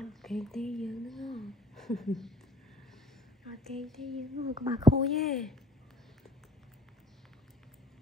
Ờ, ok thế dương nữa, không? Ok thế dương nữa, không? Có bà khôi nha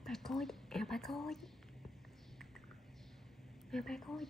bà khôi à bà khôi. À bà khôi.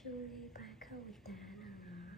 ช่วยปาเข้าวิตาหน่อย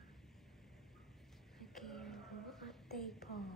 โอเคผมก็อัดเตยผง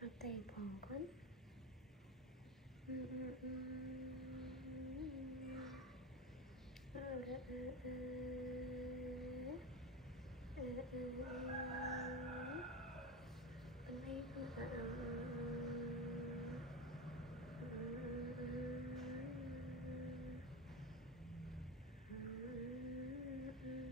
อัดเตยผงก่อนอืมอืมอืมเออเออเออเออเออ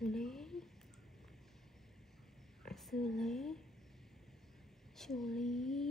xử lý. Xử lý xử lý.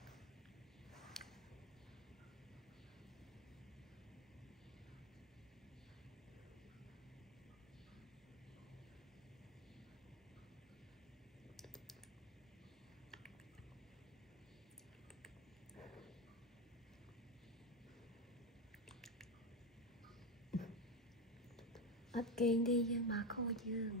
Ít kiên đi dương bà khô dương.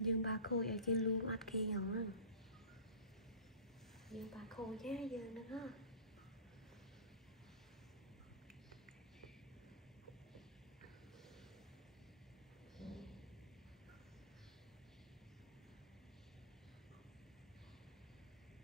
Dương bà khô ở trên luôn ít kiên rồi dương bà khô nhé, dương nữa.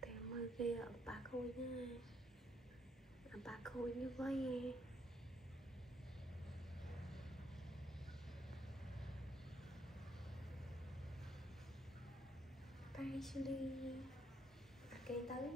Theo mơ kia bà khôi nha bà khôi như vậy actually. Okay, tao đến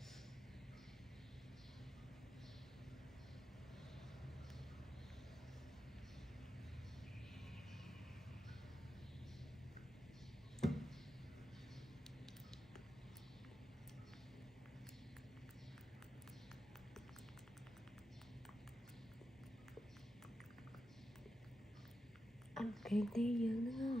ăn kem tê dương nữa.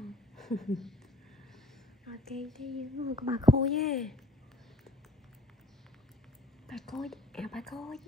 Ăn kem tê dương nữa. Bà khôi nha bà khôi à bà khôi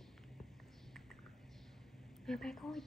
à bà khôi